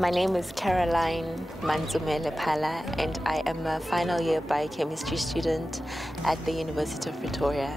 My name is Caroline Manzumele Phala, and I am a final year biochemistry student at the University of Pretoria.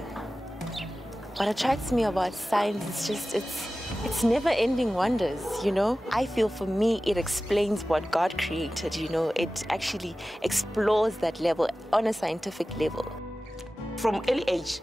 What attracts me about science is just it's it's never ending wonders, you know? I feel for me it explains what God created, you know? It actually explores that level on a scientific level. From early age,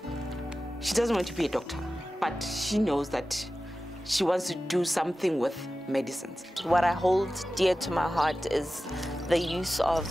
she doesn't want to be a doctor, but she knows that she wants to do something with medicines. What I hold dear to my heart is the use of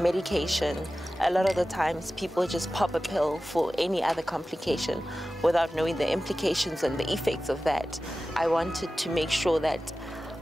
medication. A lot of the times people just pop a pill for any other complication without knowing the implications and the effects of that. I wanted to make sure that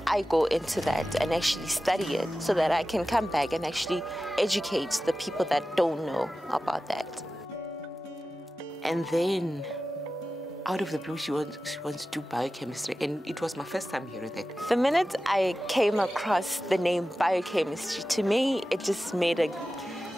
I go into that and actually study it so that I can come back and actually educate the people that don't know about that. And then out of the blue, she wants, she wants to do biochemistry. And it was my first time hearing that. The minute I came across the name biochemistry, to me, it just made a,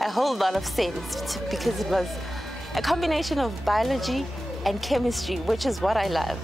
a whole lot of sense to, because it was a combination of biology and chemistry, which is what I love.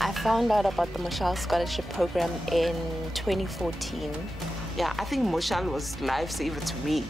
I found out about the Moshal Scholarship Program in 2014. Yeah, I think Moshal was lifesaver to me.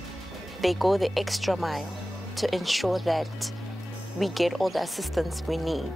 They go the extra mile to ensure that we get all the assistance we need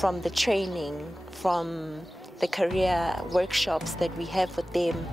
from the training, from the career workshops that we have with them,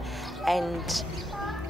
and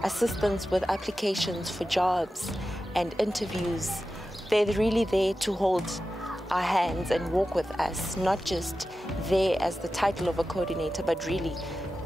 assistance with applications for jobs and interviews. They're really there to hold our hands and walk with us, not just there as the title of a coordinator, but really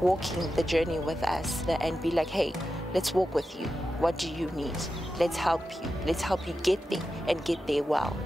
walking the journey with us and be like, hey, let's walk with you. What do you need? Let's help you. Let's help you get there and get there well.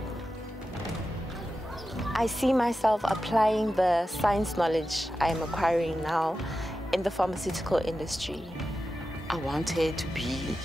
I see myself applying the science knowledge I am acquiring now in the pharmaceutical industry. I wanted to be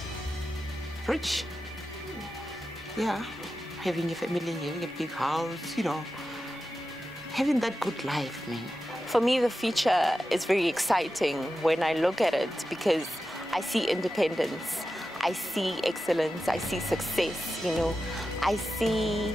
rich. Yeah, having a family, having a big house, you know, having that good life, man. For me, the future is very exciting when I look at it because I see independence, I see excellence, I see success, you know, I see,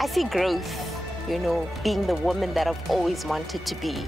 I see growth, you know, being the woman that I've always wanted to be.